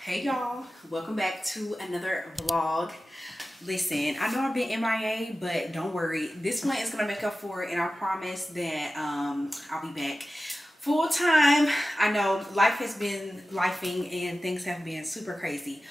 Hey y'all, welcome back to another vlog. Listen, I know I've been MIA, but don't worry. This one is gonna make up for it, and I promise that um, I'll be back full time. I know life has been lifing and things have been super crazy,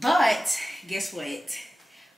but guess what?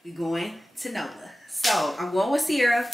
We're going to NOLA. So I'm going with Sierra.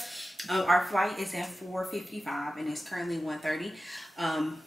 Um, our flight is at 4:55 and it's currently 1:30. Um,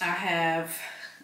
I have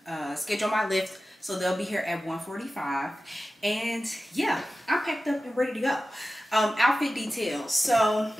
uh, scheduled my Lyft, so they'll be here at 1:45. And yeah, I'm packed up and ready to go. Um, outfit details. So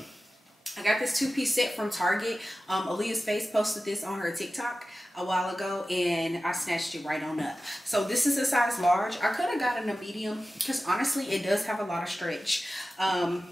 I got this two-piece set from Target. Um, Aaliyah's Face posted this on her TikTok a while ago, and I snatched it right on up. So this is a size large. I could have gotten a medium because honestly, it does have a lot of stretch. Um,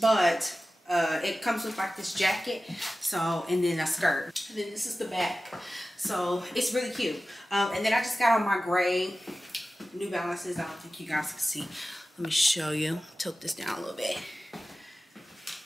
but uh, it comes with like this jacket so and then a skirt and then this is the back so it's really cute. Um, and then I just got on my gray New Balances. I don't think you guys can see. Let me show you. Tilt this down a little bit.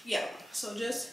Yeah so just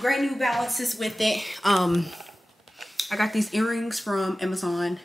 gray New Balances with it. Um I got these earrings from Amazon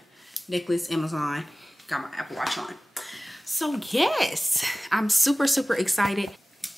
necklace Amazon. Got my Apple Watch on. So yes I'm super super excited.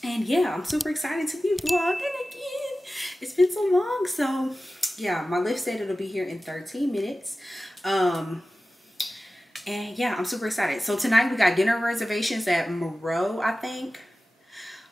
And yeah, I'm super excited to be vlogging again. It's been so long. So yeah, my Lyft said it'll be here in 13 minutes. Um, and yeah, I'm super excited. So tonight we got dinner reservations at Moreau, I think.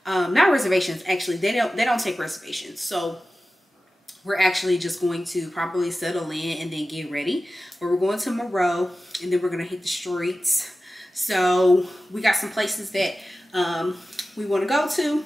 Um, not reservations, actually. They don't they don't take reservations. So we're actually just going to probably settle in and then get ready. But we're going to Moreau and then we're gonna hit the streets. So we got some places that um we want to go to.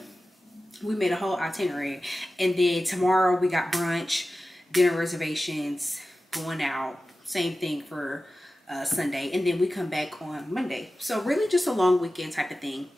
We made a whole itinerary. And then tomorrow we got brunch, dinner reservations, going out. Same thing for uh, Sunday. And then we come back on Monday. So really just a long weekend type of thing.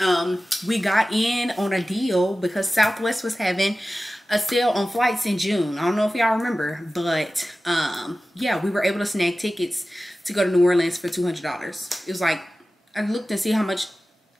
Um, we got in on a deal because Southwest was having a sale on flights in June. I don't know if y'all remember, but um, yeah, we were able to snag tickets to go to New Orleans for $200. It was like, I looked and see how much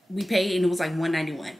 we paid and it was like 191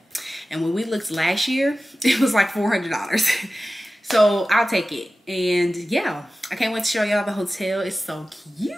and when we looked last year it was like $400 so I'll take it. And yeah. I can't wait to show y'all the hotel. It's so cute.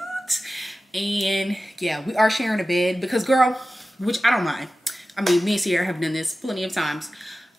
And yeah we are sharing a bed because girl which I don't mind. I mean me and Sierra have done this plenty of times.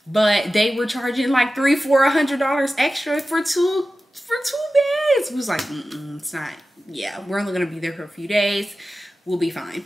But they were charging like three four, a hundred dollars extra for two for two beds. We was like mm -mm, it's not yeah we're only gonna be there for a few days. We'll be fine.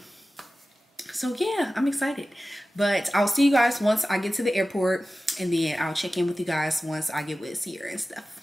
So yeah i'm excited but i'll see you guys once i get to the airport and then i'll check in with you guys once i get with sierra and stuff.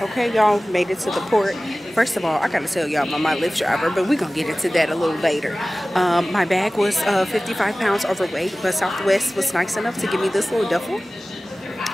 Okay y'all made it to the port. First of all i gotta tell y'all about my Lyft driver but we're gonna get into that a little later. Um, my bag was uh, 55 pounds overweight but southwest was nice enough to give me this little duffel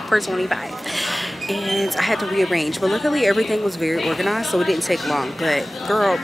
for 25 and i had to rearrange but luckily everything was very organized so it didn't take long. But girl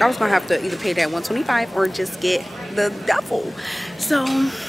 I was gonna have to either pay that 125 or just get the duffel. So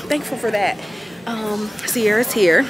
thankful for that. Um, Sierra's here.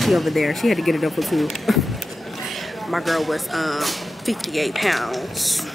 She over there. She had to get a duffel too. My girl was um, 58 pounds.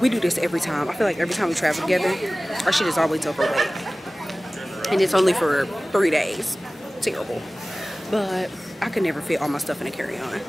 We do this every time. I feel like every time we travel together, our shit is always overweight. And it's only for three days. Terrible. But I could never fit all my stuff in a carry-on.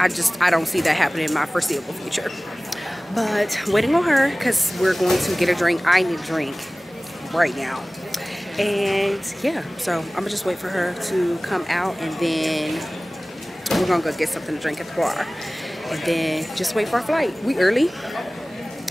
I just, I don't see that happening in my foreseeable future. But waiting on her because we're going to get a drink. I need a drink right now. And yeah, so I'm gonna just wait for her to come out and then we're gonna go get something to drink at the bar. And then just wait for our flight. We early.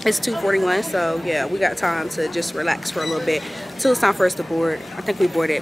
It's 2.41, so yeah, we got time to just relax for a little bit till it's time for us to board. I think we boarded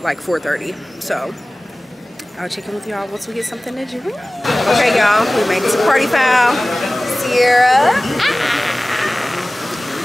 like 4.30, so I'll check in with y'all once we get something to drink. Okay, y'all, we made it to Party Foul. Sierra.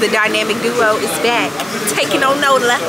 The dynamic duo is back, taking on Nola.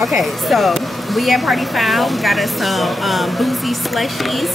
Okay, so we at Party Foul. We got us some um, boozy slushies.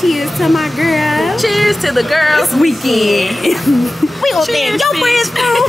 Cheers to my girl. Cheers to the girls. Weekend. we gonna your friends, bro.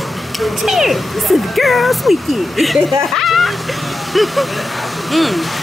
Cheers to the girls' weekend. mm.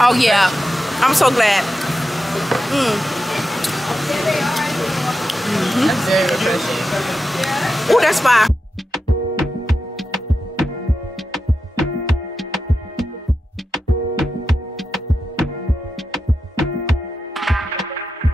Oh yeah, I'm so glad. Mm. Mm -hmm. That's very refreshing. Oh, that's fire.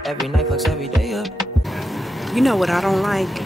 Every night fucks every day up. You know what I don't like?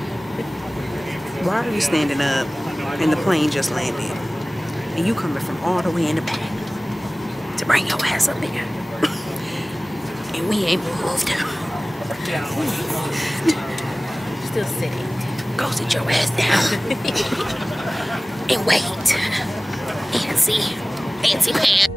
Why are you standing up and the plane just landed? And you coming from all the way in the back to bring your ass up here. and we ain't moved. Still sitting. Go sit your ass down. and wait. Fancy. Fancy pants.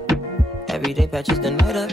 Every day patches the night up.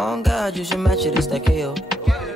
On God, you should match it, it's that KO.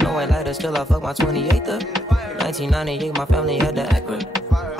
No, I lighter, still I fuck my 28th up. 1998, my family had the Acura.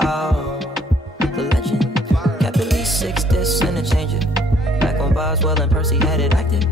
Oh, six discs and a changer. Back when Boswell and Percy had it active.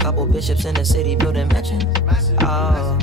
Couple bishops in the city building mansions. Oh,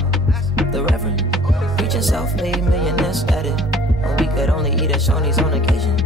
the Reverend. Preaching self-made millionaires at it. When we could only eat at Shoney's on occasion.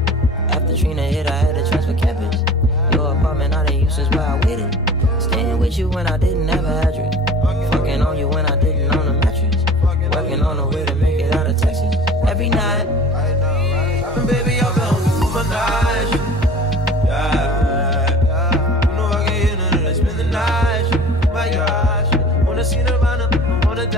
After Trina hit, I had to transfer campus. Your apartment, I didn't use since where I waited. Staying with you when I didn't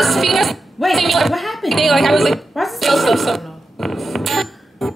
Oh, it's working. Wait, what, what happened? They, like I was like, Why's it so so so.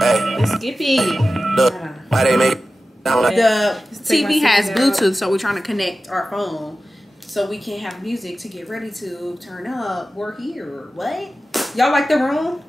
Hey, Skippy. look, why they make sound like the TV has. Bluetooth, so we're trying to connect our phone so we can have music to get ready to turn up. We're here. What? Y'all like the room?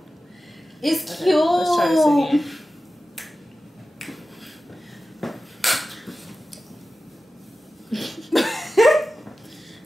It's Okay, cute. let's try this again.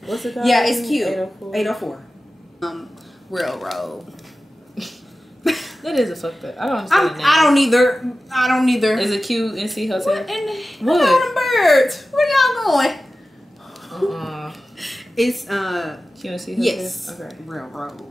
What's it called? Yeah, it's cute. 804. 804. Um, railroad. That is a fucked up. I don't understand. I'm. I don't either. I don't either. Is it cute NC Hotel? What in the What? Look birds? Where y'all going? Uh-uh. It's uh QNC Hotel? yes. Okay. Railroad.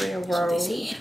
Railroad. See?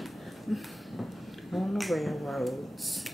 On the railroads.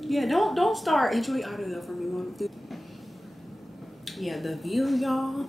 Yeah, don't don't start. Enjoy audio for me, mom. Yeah, the view, y'all,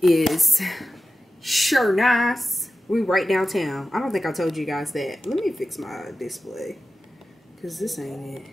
is sure nice. We right downtown. I don't think I told you guys that. Let me fix my display, cause this ain't it.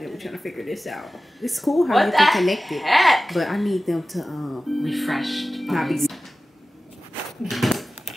Yeah, we're trying to figure this out. It's cool how you can connect it, but I need them to um refreshed. not be.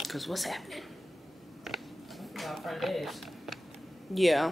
Cause what's happening? Off front edge. Yeah.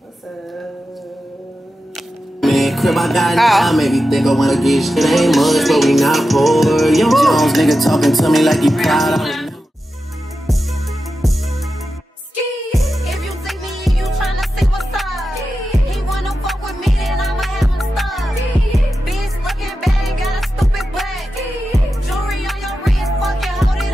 What's up? Crib I got now, maybe think I wanna get shit. Ain't much, but we not poor. Young Jones nigga talking to me like he proud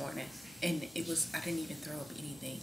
morning, and it was I didn't even throw up anything.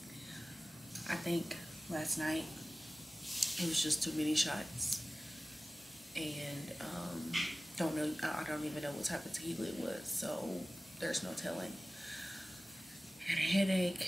I think last night it was just too many shots, and um, don't know. I don't even know what type of tequila it was, so there's no telling. Had a headache,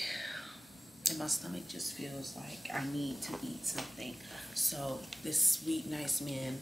and my stomach just feels like I need to eat something. So this sweet, nice man,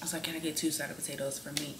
I was like, "Can I get two side of potatoes for me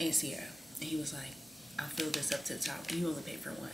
and Sierra?" And he was like, "I'll fill this up to the top. You only pay for one."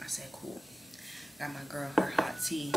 I said, "Cool." Got my girl her hot tea.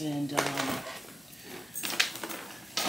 And um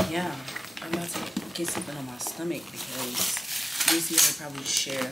yeah, I'm about to get something on my stomach because Lucy would probably share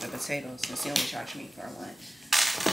the potatoes since she only charged me for one.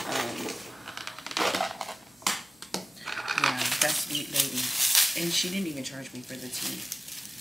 Um, yeah, that's sweet lady. And she didn't even charge me for the tea.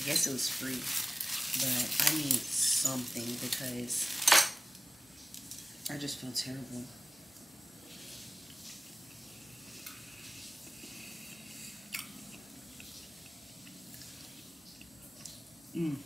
I guess it was free. But I need something because I just feel terrible. Mm.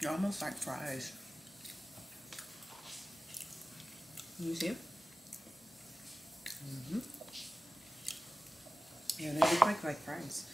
They're almost like fries. You see? Mm-hmm. Yeah, they look like like fries.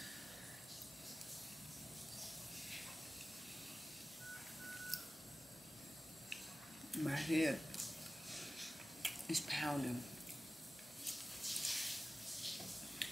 Head is pounding.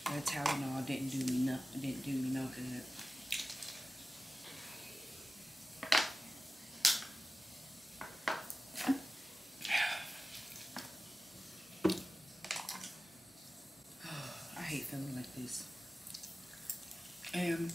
That Tylenol didn't do me no didn't do me no good. I hate feeling like this. And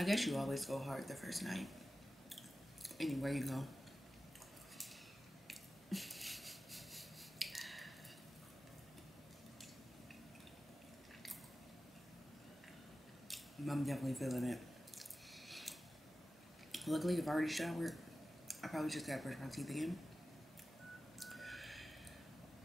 I guess you always go hard the first night. Anywhere you go. I'm definitely feeling it. Luckily, I've already showered. I probably just gotta brush my teeth again.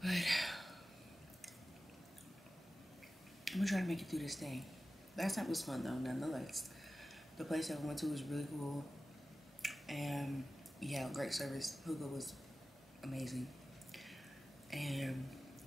But I'm gonna try to make it through this day. Last night was fun though, nonetheless. The place that I went to was really cool. And yeah, great service. Hugo was amazing. And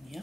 yeah,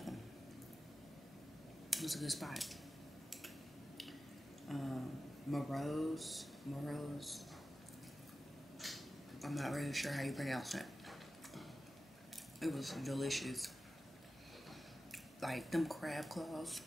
it was a good spot. Um, Morose, Morose. I'm not really sure how you pronounce it. It was delicious. Like them crab claws.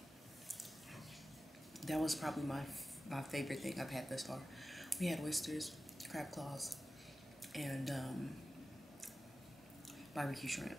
That was probably my my favorite thing I've had thus far. We had oysters, crab claws, and um, barbecue shrimp.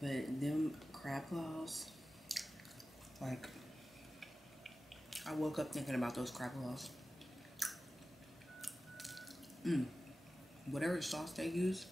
But them crab claws, like, I woke up thinking about those crab claws. Mmm. Whatever sauce they use.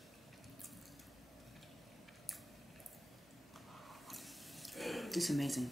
It's amazing.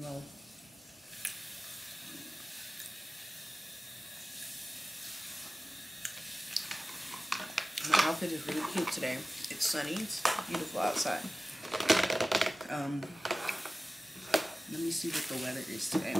Well, my outfit is really cute today. It's sunny. It's beautiful outside. Um, let me see what the weather is today.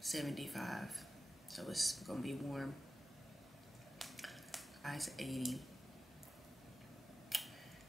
75. So it's gonna be warm. Highs 80.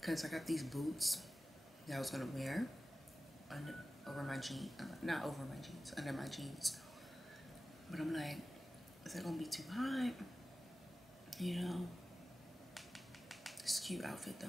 Cause I got these boots that I was gonna wear under over my jeans, uh, not over my jeans, under my jeans. But I'm like, is that gonna be too hot? You know, it's cute outfit though.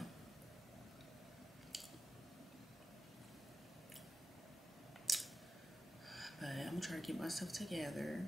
But I'm gonna try to get myself together.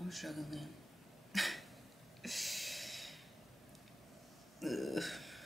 I'm struggling.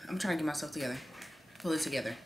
I'm trying to get myself together, pull it together,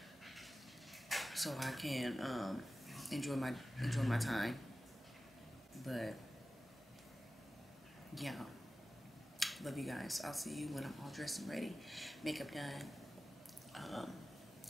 so I can um, enjoy my enjoy my time. But yeah, love you guys. I'll see you when I'm all dressed and ready, makeup done, um,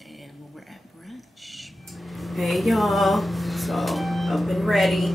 and when we're at brunch. Hey y'all, so up and ready,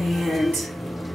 and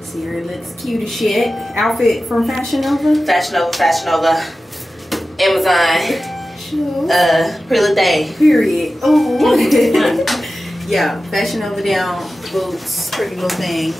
Sierra looks cute as shit. Outfit from Fashion Nova. Fashion Nova, Fashion Nova, Amazon, Uh, Pretty Little Thing. Period. Oh, yeah. Fashion over down, boots, pretty little thing.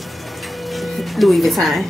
Louis Vuitton.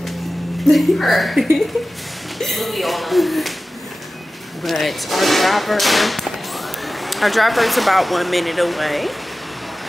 Her. Louis. But our driver, our driver is about one minute away.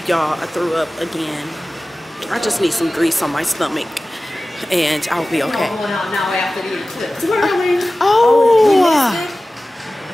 Y'all, I threw up again. I just need some grease on my stomach, and I'll be okay. Going on now after these clips. Oh,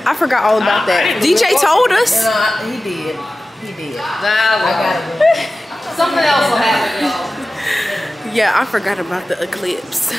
I forgot all about that. DJ told us. Uh, he did. He did. Nah, I got it. Something else will happen, y'all. Yeah, I forgot about the eclipse.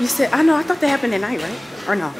You said, I know, I thought that happened at night, right? Or no?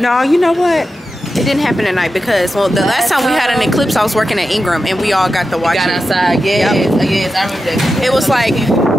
No, you know what? It didn't happen at night because, well, the last time we had an eclipse, I was working at Ingram and we all got to watch Got it. outside. Yes, Yep. yes, I remember that. It was like, it was like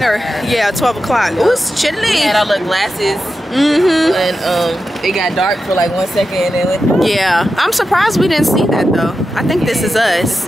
11 or, yeah, 12 o'clock. It was chilly. We had our little glasses. Mm-hmm. And um, it got dark for like one second and then went. Yeah, I'm surprised we didn't see that though. I think this is us.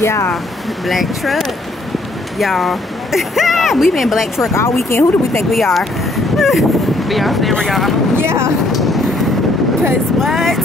Yeah, black truck. Y'all. We've been black truck all weekend. Who do we think we are? Beyonce, Rihanna. Yeah. Cause what?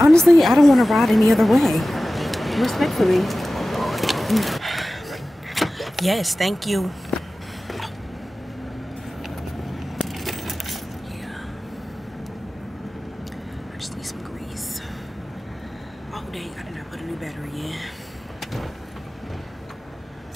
Honestly, I don't want to ride any other way. Respectfully. Yes, thank you. Yeah. I just need some grease. Oh dang, I did not put a new battery in.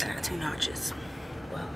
I got two notches. Well,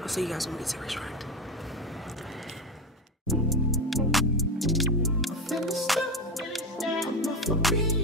I'll see you guys when we get to the restaurant. Hey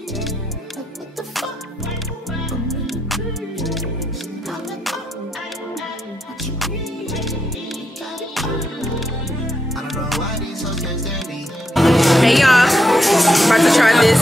about to try this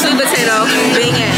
sweet potato beignet.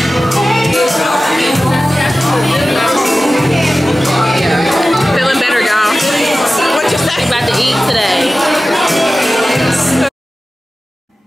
Feeling better, y'all. What you say? About to eat today.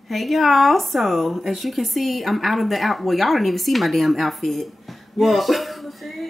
Hey y'all, so as you can see, I'm out of the out. Well, y'all didn't even see my damn outfit. Well,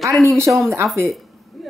I didn't even show them the outfit.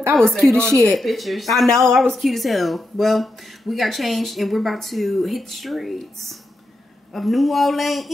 That was cute as shit. Pictures. I know, I was cute as hell. Well, we got changed and we're about to hit the streets of New Orleans.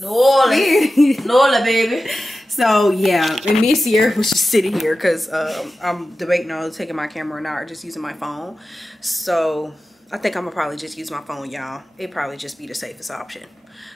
New Orleans. New Orleans, baby. So yeah, and me and Sierra was just sitting here because um, I'm debating on taking my camera or not, or just using my phone. So I think I'm gonna probably just use my phone, y'all. It probably just be the safest option.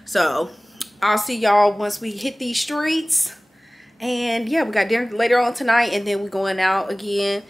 So I'll see y'all once we hit these streets. And yeah, we got dinner later on tonight, and then we're going out again.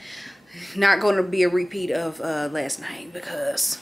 Not going to be a repeat of uh, last night because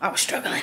I was struggling.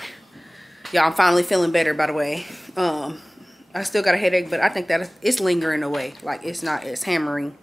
Y'all, I'm finally feeling better, by the way. Um, I still got a headache, but I think that it's lingering away. Like, it's not as hammering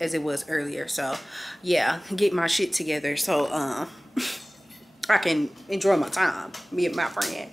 as it was earlier. So, yeah, get my shit together so um, I can enjoy my time, me and my friend.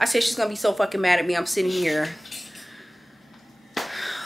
I said she's going to be so fucking mad at me. I'm sitting here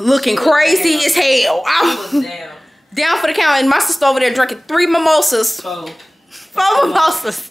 looking crazy as hell. I'm Damn. down for the count, and my sister over there drinking three mimosas. Oh. Four mimosas.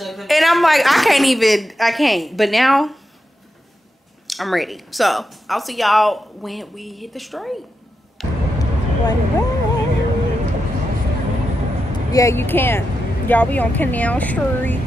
And I'm like, I can't even, I can't. But now, I'm ready. So, I'll see y'all when we hit the street. Yeah, you can't. Y'all be on Canal Street.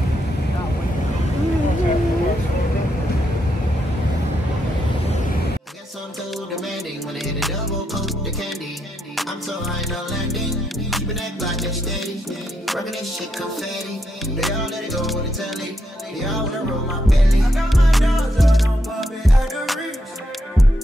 I'm too demanding when I hit a double coat the candy. I'm so high, no landing. Keeping that block that steady. Rocking this shit confetti. They all let it go with the telly. They all wanna roll my belly. I got my dogs out on puppet at the reefs.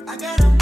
I got them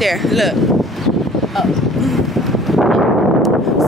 there. Look. Oh.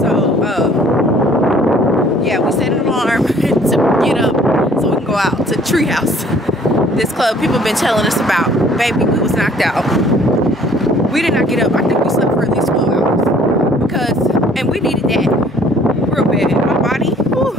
So, uh, yeah, we set an alarm to get up so we can go out to Treehouse. This club people have been telling us about. Baby, we was knocked out. We did not get up. I think we slept for at least 12 hours. Because, and we needed that real bad. My body, whew,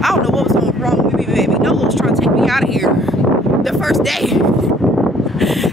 I don't know what was wrong with me, baby. Nola was trying to take me out of here the first day.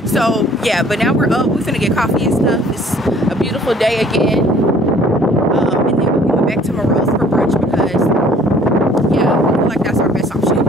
So yeah, but now we're up. We're gonna get coffee and stuff. It's a beautiful day again. Um, and then we're going back to Moreau's for brunch because yeah, we feel like that's our best option.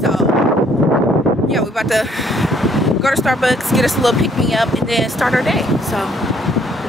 So yeah, we're about to go to Starbucks, get us a little pick me up, and then start our day. So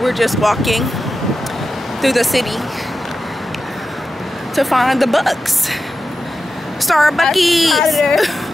we're just walking through the city to find the bucks. Starbucks.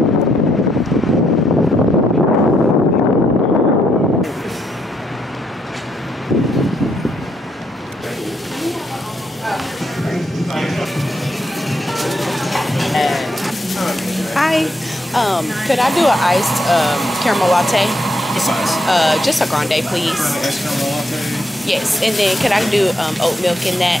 could I do an iced um, caramel latte? What size? Uh, just a grande, please. Ice caramel latte. Yes, and then could I do um, oat milk in that?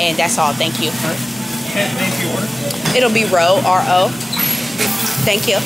And that's all. Thank you. Can't name your order. It'll be Ro R O. Thank you.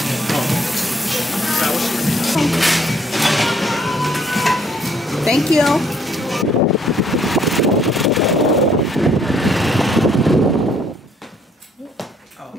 Thank you. Oh,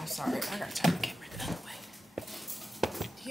I'm sorry. I gotta turn the camera the other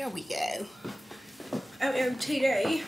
way. Here we go. OMTD.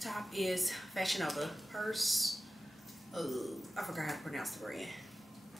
Top is Fashion Nova. Purse. Oh, I forgot how to pronounce the brand.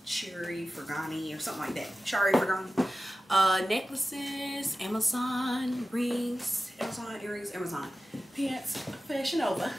Cherry Fergani or something like that. Cherry Fergani. Uh, necklaces, Amazon, rings, Amazon earrings, Amazon pants, Fashion Nova.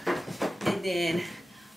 And then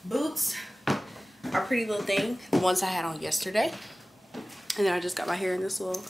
boots are pretty little thing. The ones I had on yesterday. And then I just got my hair in this little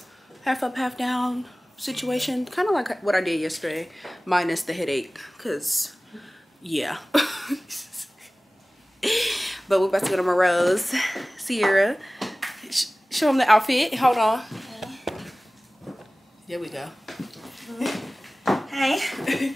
half up, half down situation. Kind of like what I did yesterday, minus the headache. Cause, yeah. but we're about to go to Moreau's. Sierra, sh show them the outfit. Hold on. There we go. Hi.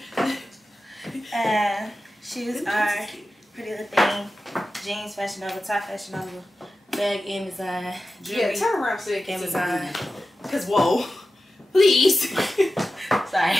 uh, shoes are pretty little thing. Jeans, Fashion Nova, top Fashion Nova, bag, Amazon, jewelry, Yeah, turn around so Amazon. Cause whoa, please. Sorry.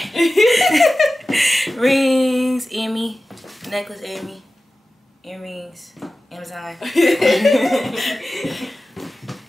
Rings, Emmy, necklace, Emmy, earrings, Amazon.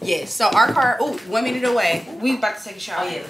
yes. So our car. Oh, one minute away. We about to take a shower. Oh, yeah.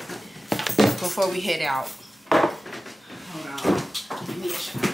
Before we head out. Hold on. Give me a shot.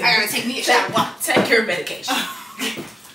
I gotta take me a. Take your medication.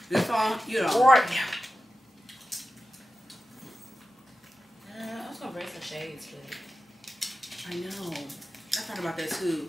This one, you know. Right now. Uh, I was gonna bring some shades, but I know. I thought about that too.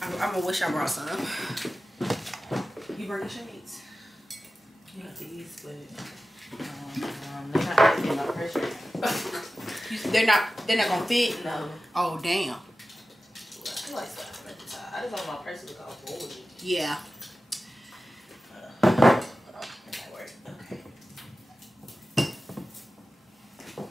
I'm, I'm gonna wish I brought some. You bring the shades? not these, but um, um, they're not in my purse right now. You- They're not. They're not gonna fit. No. Oh damn. I like at the top. I just want my purse to all forward. Yeah. Uh, hold on. That might work. Okay.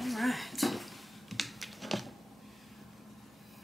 All right.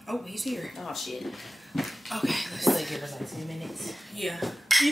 Oh, he's here. Oh shit. Okay. This will give us like ten minutes. Yeah.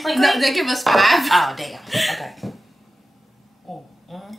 Like, No, they give us five. Oh damn. Okay. Oh. mm.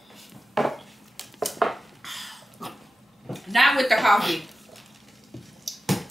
Not with the coffee.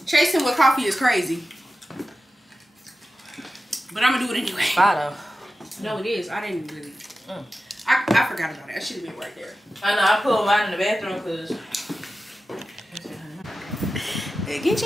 Chasing with coffee is crazy. But I'm gonna do it anyway. Fido. No, it is. I didn't really. Mm. I, I forgot about it. I should have been right there. I know. I put mine in the bathroom because. Hey, hey.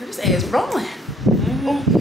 This ass rolling.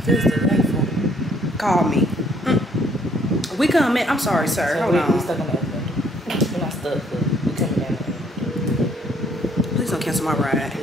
This is delightful. Call me. Mm. We coming. I'm sorry, sir. So Hold we, we on. stuck on the. We're not stuck, but we coming down. Please don't cancel my ride.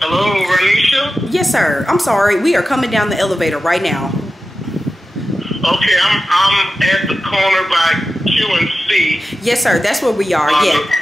Hello, Ronesha. Yes, sir. I'm sorry. We are coming down the elevator right now. Okay, I'm I'm at the corner by Q and C. Yes, sir. That's where we are. Uh, Yeah.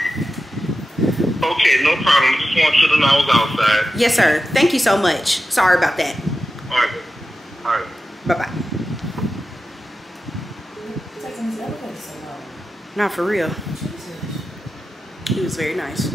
Okay, no problem. Just want you to know I was outside. Yes, sir. Thank you so much. Sorry about that. All right. All right. Bye bye. Not for real. He was very nice.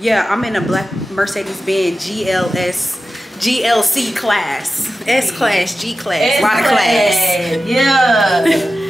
Yeah, I'm in a black Mercedes Benz GLS GLC class. S class, G class, lot of class. Yeah.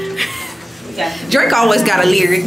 Drake always got a lyric.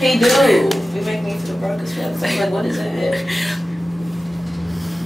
He do. You make me feel broke as. So I'm like, what is that?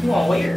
You want wear?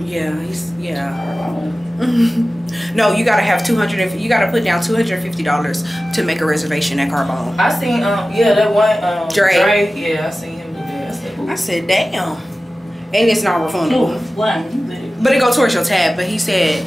Yeah, he's yeah. no, you gotta have two hundred. You gotta put down two hundred fifty dollars to make a reservation at Carbone. I seen um yeah that one um Drake. Drake. Yeah, I seen him do that. I said, I said, damn. And it's not refundable. one. But it go towards your tab. But he said,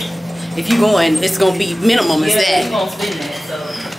if you going, it's gonna be minimum is Yeah, that, he gonna spend that. So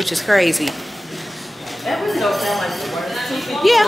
which is crazy. that really don't sound like the worst. Yeah.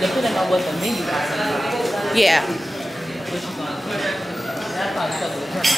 Depending on what the menu got. Yeah. Which is gonna. That probably cover the drink.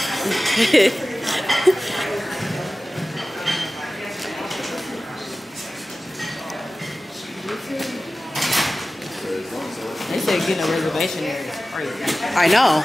They said getting a reservation there is crazy. I know.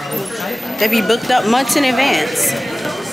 They be booked up months in advance.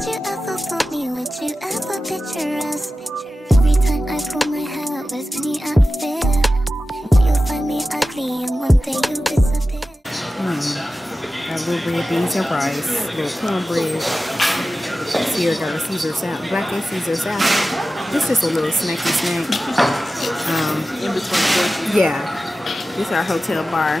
Our hotel bar.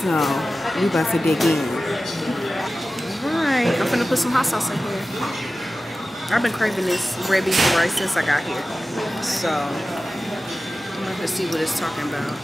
So we about to dig in. Alright, I'm gonna put some hot sauce in here. I've been craving this red beef and rice since I got here. So I'm gonna see what it's talking about.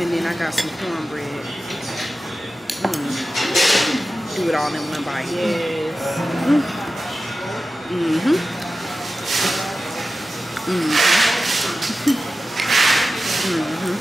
And then I got some cornbread. Mm. Do it all in one bite. Yes. Mm-hmm. Mm-hmm. Mm-hmm.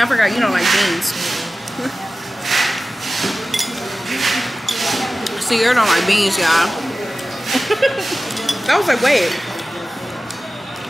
I forgot you don't like beans. See, you don't like beans, y'all. I was like, wait.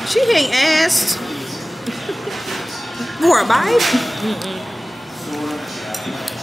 She ain't asked for a bite?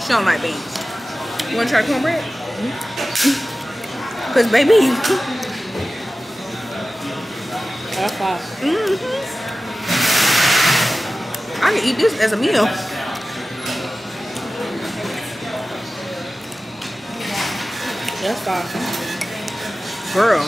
She don't like beans. You wanna try cornbread? Cause baby. hmm I can eat this as a meal. That's fine. Girl.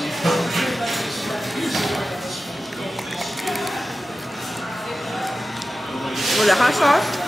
With the hot sauce?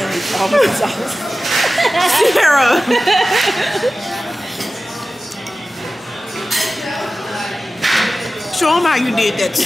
and All my sauce. Sarah. Show them how you did that.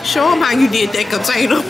Show them how you did that container.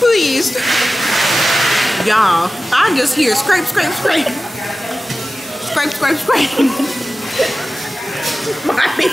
Please. Y'all, I just hear scrape, scrape, scrape. Scrape, scrape, scrape. Mommy.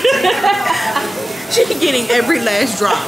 she getting every last drop.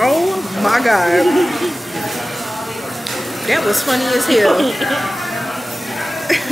oh my god. That was funny as hell. I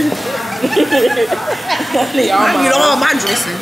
need all my dressing.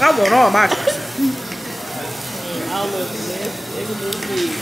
I want all my dressing. All of them. They can just be.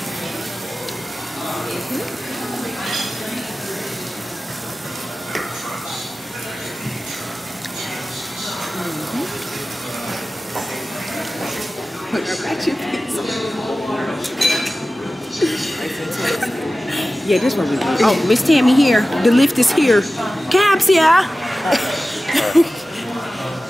Yeah, this one we go. Oh, Miss Tammy here. The Lyft is here. Cabs here.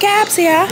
Cabs here.